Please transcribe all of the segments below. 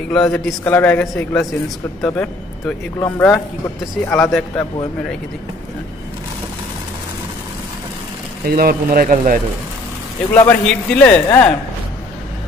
এগুলো যে ডিসকালার হয়ে গেছে এগুলো চেঞ্জ করতে হবে। তো এগুলো আমরা কি করতেছি? আলাদা একটা বয়ামে রেখে দিই। এগুলো আবার পুনরায় কাজে লাগাই দেবো এগুলো আবার হিট দিলে হ্যাঁ?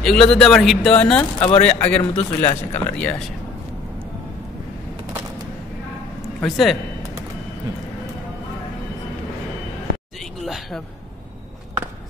এগুলো যদি আবার হিট দেওয়া হয় না আবার আগের মতো চলে আসে কালার ইয়ে আসে। হয়েছে এইগুলা সব।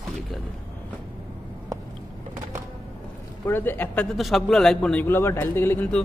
সিলিকা দিয়ে। ওটাতে একটাতে তো সবগুলো লাগবে না এগুলো আবার ঢালতে গেলে কিন্তু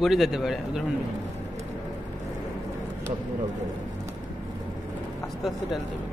গড়ে যেতে পারে ধরুন উঠাবো। আস্তে আস্তে ঢালতে হবে।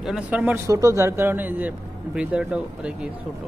ট্রান্সফরমার ছোট যার কারণে এই যে ব্রিদারটাও আর কি ছোট।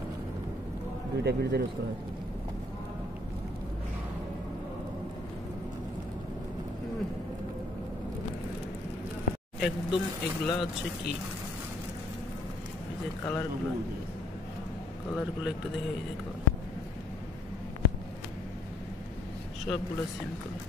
দুইটা ব্রিজের ইউজ করা একদম এগুলা হচ্ছে কি? এই যে কালারগুলো কালারগুলো একটু দেখে কালার সবগুলো সেম কালার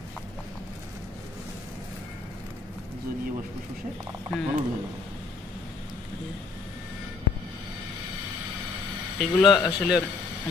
জড়িয়ে বসবো শুষে? হলুদ হলো এগুলো আসলে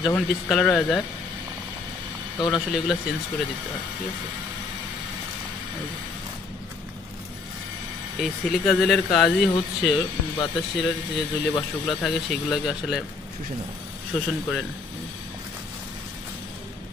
যখন ডিসকালার হয়ে যায় তখন আসলে এগুলো চেঞ্জ করে দিতে হয় ঠিক আছে? এই এই সিলিকা জেলের কাজই হচ্ছে বাতাসের যে জলীয় বাষ্পগুলো থাকে সেগুলোকে আসলে শুষে নেওয়া শোষণ করেন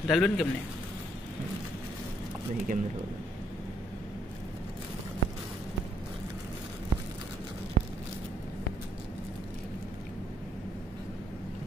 ঢালবেন কেমনে? দেখি কেমনে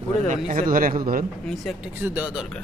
করে দেবেন, নিচে একসাথে ধরেন একসাথে ধরেন। নিচে একটা কিছু দেওয়া দরকার।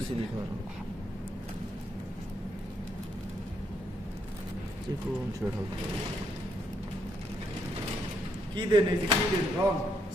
কি দেন কি দেন?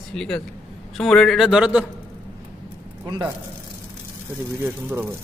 সিলিকা সমর এটা- এটা ধরো তো। কোনটা? যদি ভিডিও সুন্দর হবে।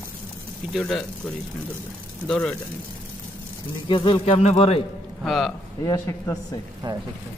ভিডিওটা করি সুন্দর করে। ধরো এটা। নিচে। লিকেজেল কেমনে পরে? হ্যাঁ। ইয়া শিখতেছে। হ্যাঁ শিখতে হবে।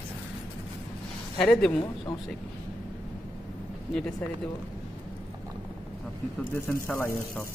ছাড়ে দেবো সমস্যা কি? নেটে ছাড়ে দেবো। আপনি তো দিয়েছেন চালাইয়া সব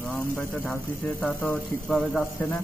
রং ভাইটা ঢালতিছে তা তো ঠিকভাবে যাচ্ছে না।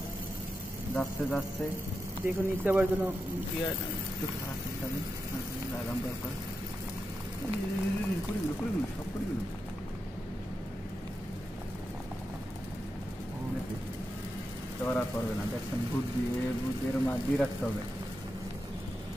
যাচ্ছে যাচ্ছে। দেখো নিচে আবার যেন ইয়ে না। দেখছেন বুদ্ধি বুদ্ধির মা দিয়ে রাখতে হবে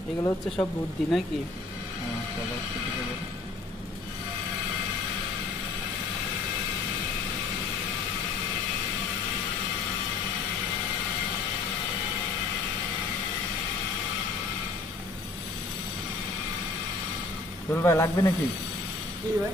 এগুলো হচ্ছে সব বুদ্ধি নাকি হ্যাঁ চল ভাই লাগবে নাকি? কি ভাই?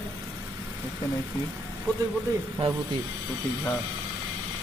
এখানে কি প্রতি প্রতি হ্যাঁ পুঁতি হ্যাঁ।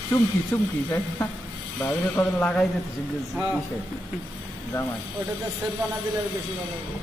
চুমকি চুমকি তাই না? বাইরে কত লাগাই দিতেছে হ্যাঁ। জামাই। ওটাতে সেট দিলে বেশি ভালো হবে।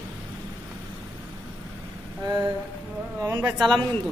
অমন ভাই চালাম কিন্তু।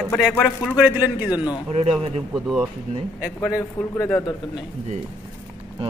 একবারে একবারে ফুল করে দিলেন কি জন্য? ওটা আমি রিম করে দেবো অসুবিধা নেই। একবারে ফুল করে দেওয়ার দরকার নেই। জি।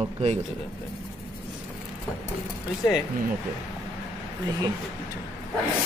ওকে হয়ে গেছে ওকে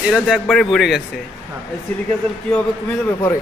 এরা তো একবারে ভরে গেছে। হ্যাঁ এই সিলিকা জেল কি হবে কমে যাবে পরে?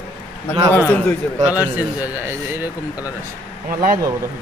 না না, আবার না। চেঞ্জ হয়ে যাবে। কালার চেঞ্জ হয়ে হয়ে যায় এই যে এরকম কালার আসে। আমার লাগাই দেবো তখন।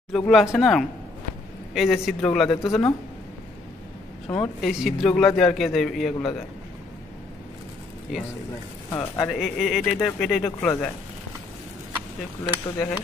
ছিদ্রগুলো আছে না? এই যে ছিদ্রগুলো দেখতেছো না? সমর এই ছিদ্রগুলো দিয়ে আর কি যায় ইয়েগুলো যায় ঠিক আছে। হ্যাঁ আর এ- এ- এটা এটা এটা খোলা যায় খুলে একটু দেখে।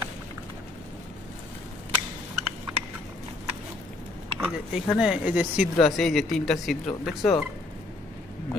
এই যে এখানে এই যে ছিদ্র আছে এই যে তিনটা ছিদ্র দেখছ?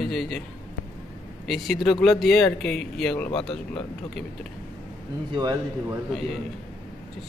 এই যে এই যে। এই ছিদ্রগুলো দিয়ে আর কি ইয়েগুলো বাতাসগুলো ঢোকে ভিতরে। নিচে অয়েল দিতে অয়েল তো দিয়ে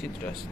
ছিদ্র আছে।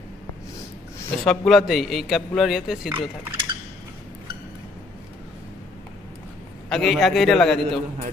এই সবগুলাতেই এই ক্যাপগুলোর ইয়েতে ছিদ্র থাকে। আগে আগে এটা লাগা দিত হ্যাঁ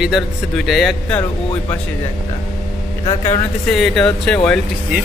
ব্রিদার হচ্ছে দুইটা এই একটা আর ওই পাশে যে একটা। এটার কারণ হচ্ছে এটা হচ্ছে oil TC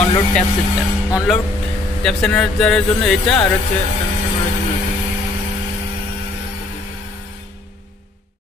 unload tap center unload tap সেন্টারের জন্য এটা আর হচ্ছে